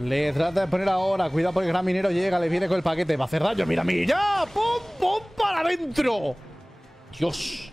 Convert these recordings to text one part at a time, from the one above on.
Le trata de poner ahora. Cuidado porque el gran minero llega, le viene con el paquete. Va a hacer daño. Mira, mira. ¡Ya! ¡Pum, pum! ¡Para adentro! Dios.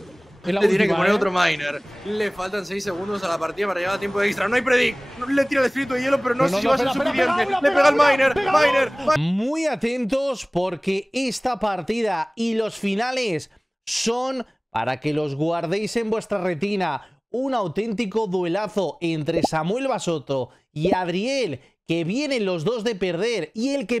Le tiene que poner ¿eh? otro miner. Le faltan 6 segundos a la partida para llegar a tiempo de extra. No hay predict. le tira el espíritu de hielo, pero no, sé si va a ser suficiente. le pega al miner. Miner. Muy atentos porque esta partida y los finales son para que los guardéis en vuestra retina. Un auténtico duelazo entre Samuel Basoto y Adriel, que vienen los dos de perder. Y el que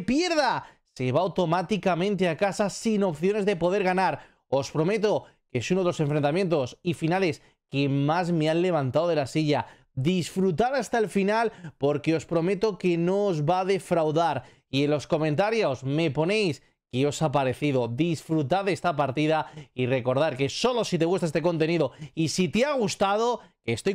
pierda se va automáticamente a casa sin opciones de poder ganar. Os prometo que es uno de los enfrentamientos y finales que más me han levantado de la silla. Disfrutar hasta el final porque os prometo que no os va a defraudar. Y en los comentarios me ponéis qué os ha parecido. Disfrutad de esta partida y recordar que solo si te gusta este contenido y si te ha gustado, que estoy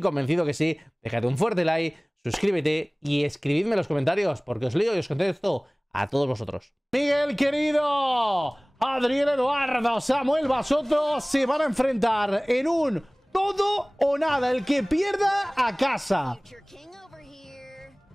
convencido que sí, déjate un fuerte like, suscríbete y escribidme en los comentarios porque os leo y os contesto a todos vosotros. Miguel querido, Adriel Eduardo, Samuel Basoto se van a enfrentar en un todo o nada. El que pierda a casa.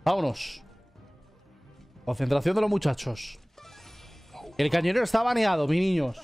Vámonos. Concentración de los muchachos. El cañonero está baneado, mis niños.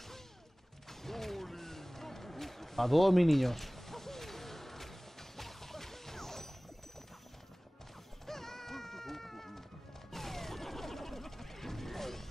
A todos mis niños.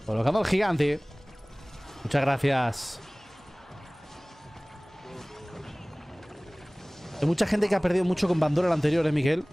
Colocando al gigante. Muchas gracias. Hay mucha gente que ha perdido mucho con Bandora el anterior, ¿eh, Miguel?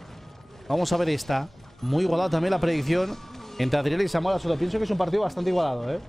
Vamos a ver esta. Muy igualada también la predicción entre Adriel y Samuel. Solo pienso que es un partido bastante igualado, ¿eh?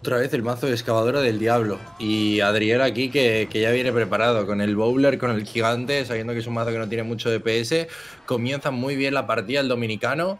Otra vez el mazo de excavadora del diablo. Y Adriel aquí que, que, ya viene preparado con el bowler, con el gigante, sabiendo que es un mazo que no tiene mucho DPS. Comienza muy bien la partida el dominicano.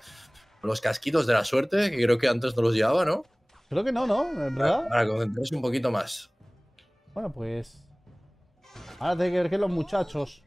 Los casquitos de la suerte, que creo que antes no los llevaba, ¿no? Creo que no, ¿no? ¿En verdad? Para, concentrarse un poquito más. Bueno, pues... Ahora tiene que ver que los muchachos...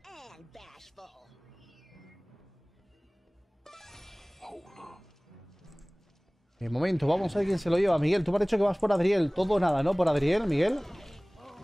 De momento, vamos a ver quién se lo lleva. Miguel, tú me has dicho que vas por Adriel. Todo nada, ¿no? Por Adriel, Miguel.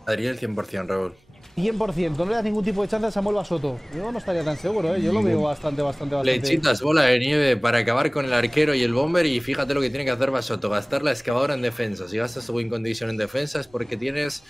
Adriel 100%, Raúl. 100%, no le das ningún tipo de chance a Samuel Basoto. Yo no estaría tan seguro, ¿eh? Yo lo veo bastante, bastante, bastante. Lechitas, bola de nieve para acabar con el arquero y el bomber. Y fíjate lo que tiene que hacer Basoto: gastar la excavadora en defensa. Si gastas tu win condition en defensa es porque tienes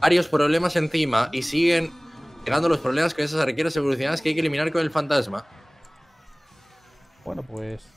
varios problemas encima y siguen llegando los problemas con esas arqueras evolucionadas que hay que eliminar con el fantasma. Bueno, pues.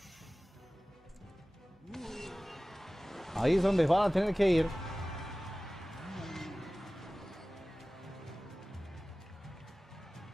Ahí es donde van a tener que ir.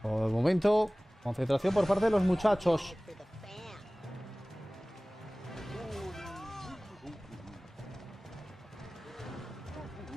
De momento, concentración por parte de los muchachos.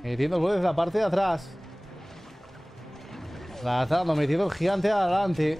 Metiendo el desde la parte de atrás. Tratando, metiendo el gigante adelante.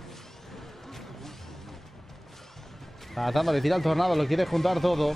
Tratando, le tira el tornado, lo quiere juntar todo.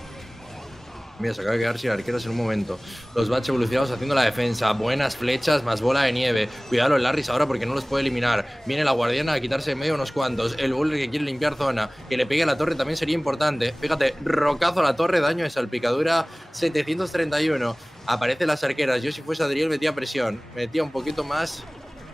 Mira, se acaba de quedar sin arqueros en un momento. Los bats evolucionados haciendo la defensa. Buenas flechas, más bola de nieve. Cuidado los Larrys ahora porque no los puede eliminar. Viene la guardiana a quitarse en medio unos cuantos. El bowler que quiere limpiar zona. Que le pegue a la torre también sería importante. Fíjate, rocazo a la torre, daño de salpicadura 731. Aparecen las arqueras. Yo si fuese Adriel metía presión. Metía un poquito más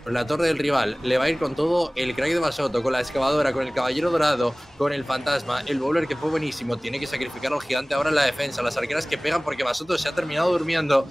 la torre del rival. Le va a ir con todo el crack de Basoto, con la excavadora, con el caballero dorado, con el fantasma, el bowler que fue buenísimo. Tiene que sacrificar al gigante ahora en la defensa. Las arqueras que pegan porque Basoto se ha terminado durmiendo.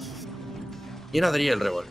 Bien Adriel el revol.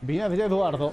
Bien Adriel Eduardo.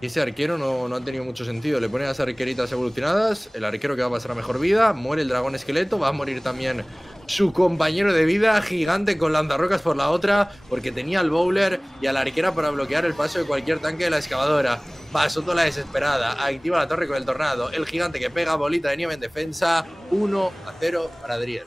Ese arquero no, no, ha tenido mucho sentido. Le pone las arqueritas evolucionadas. El arquero que va a pasar a mejor vida. Muere el dragón esqueleto. Va a morir también su compañero de vida. Gigante con lanzarrocas por la otra. Porque tenía al bowler y a la arquera para bloquear el paso de cualquier tanque de la excavadora. Va Soto la desesperada. Activa la torre con el tornado. El gigante que pega bolita de nieve en defensa. 1 a 0 para Adriel.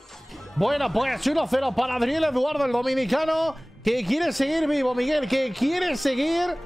Bueno, pues 1-0 para Adriel Eduardo, el dominicano. Que quiere seguir vivo, Miguel. Que quiere seguir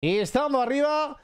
estando arriba.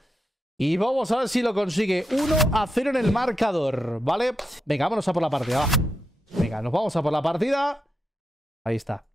Y vamos a ver si lo consigue. 1 a 0 en el marcador, ¿vale? Venga, vámonos a por la partida, va. Venga, nos vamos a por la partida. Ahí está.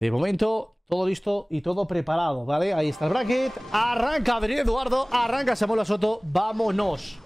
De momento, todo listo y todo preparado, ¿vale? Ahí está el bracket. Arranca Adrián Eduardo, arranca Samuel Soto. Vámonos.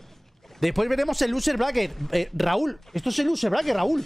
Después veremos el loser bracket. Eh, Raúl, esto es el loser bracket, Raúl.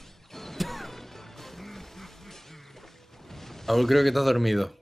Raúl creo que está dormido.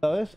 ¿Sabes?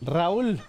Raúl.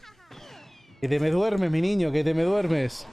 Que te me duermes, mi niño, que te me duermes.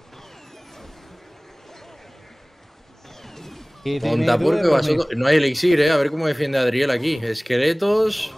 Que Montapurco y duermes. Basoto. No hay elixir, eh. A ver cómo defiende Adriel aquí. Esqueletos.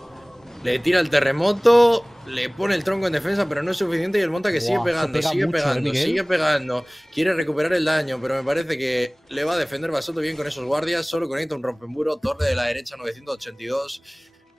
Le tira el terremoto. Le pone el tronco en defensa, pero no es suficiente. Y el monta que sigue pegando, pega sigue mucho, ¿eh, pegando, sigue pegando. Quiere recuperar el daño, pero me parece que le va a defender Basoto bien con esos guardias. Solo conecta un rompemuro. Torre de la derecha 982.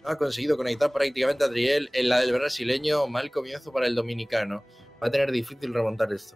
No ha conseguido conectar prácticamente a Adriel. En la del brasileño, mal comienzo para el dominicano. Va a tener difícil remontar esto.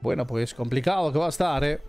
Bueno, pues complicado que va a estar, ¿eh?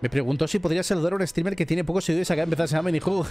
Me preguntó si podría saludar a un streamer que tiene pocos seguidores acá empezar a llama minijuego.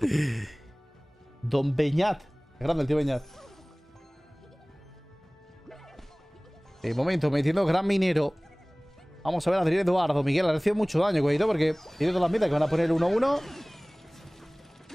Don Beñat. Grande el tío Beñat. De momento, metiendo gran minero. Vamos a ver a Adrián Eduardo. Miguel ha recibido mucho daño, cuidado, porque tiene todas las mitas que van a poner 1-1.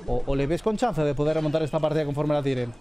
O, o le ves con chance de poder remontar esta partida conforme la tiren.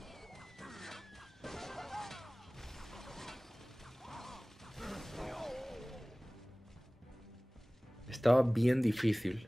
Estaba bien difícil.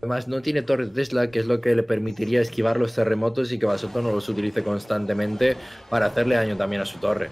Además, no tiene torre Tesla, que es lo que le permitiría esquivar los terremotos y que Basoto no los utilice constantemente para hacerle daño también a su torre.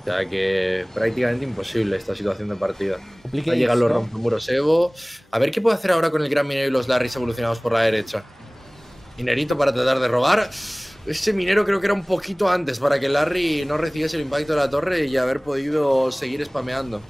O sea que prácticamente imposible esta situación de partida. Va a llegar los rompemuros Evo. A ver qué puede hacer ahora con el gran minero y los Larrys evolucionados por la derecha. Minerito para tratar de robar. Ese minero creo que era un poquito antes para que Larry no recibiese el impacto de la torre y haber podido seguir spameando.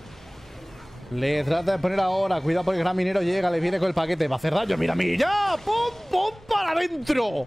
Le trata de poner ahora. Cuidado porque el gran minero llega, le viene con el paquete. Va a hacer daño. Mira, mira. ¡Pum, pum! ¡Para adentro!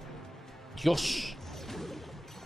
Dios.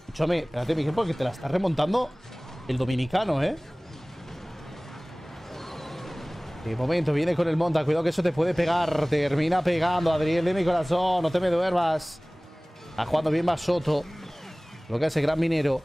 Escúchame, espérate, Miguel, porque te la está remontando el dominicano, ¿eh? De momento viene con el monta. Cuidado que eso te puede pegar. Termina pegando. Adriel de mi corazón. No te me duermas. Está jugando bien más Soto. Lo que hace gran minero.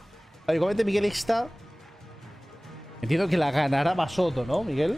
Igualmente Miguel está. Entiendo que la ganará Basoto, ¿no, Miguel?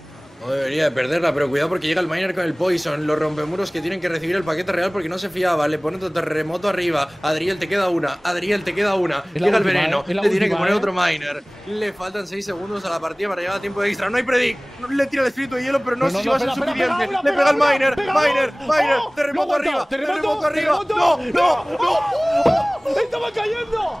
No debería de perderla, pero cuidado porque llega el miner con el poison. Los rompemuros que tienen que recibir el paquete real porque no se fiaba. Le pone otro terremoto arriba. Adriel, te queda una. Adriel, te queda una. Llega el veneno. Le tiene que poner ¿eh? otro miner. Le faltan 6 segundos a la partida para llegar a tiempo de extra. No hay predict. Le tira el espíritu de hielo, pero no, No, sé no, si no, va a ser suficiente. Le pega el miner. Miner, miner. ¡Oh! Terremoto arriba. terremoto, arriba. No, no, no. ¡Estaba cayendo!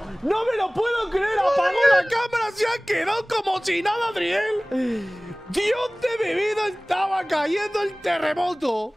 ¡No me lo puedo creer! ¡Apagó la cámara! ¡Se ha quedado como si nada, Adriel! ¡Dios de mi vida! ¡Estaba cayendo el terremoto!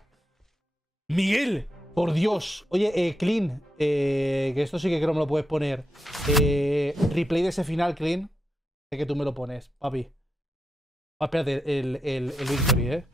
Miguel, por Dios. Oye, eh, Clean, eh, que esto sí que creo me lo puedes poner. Eh, replay de ese final, Clean. Sé que tú me lo pones, papi. Ah, espérate, el, el, el Victory, ¿eh?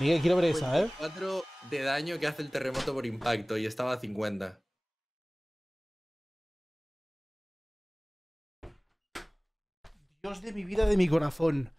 Miguel, quiero ver esa, ¿eh? 4 de daño que hace el terremoto por impacto y estaba a 50. Dios de mi vida, de mi corazón.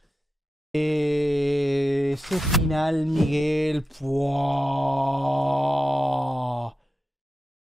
Eh, ese final, Miguel.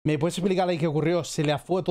¿Me puedes explicar ahí qué ocurrió? Se le fue todo.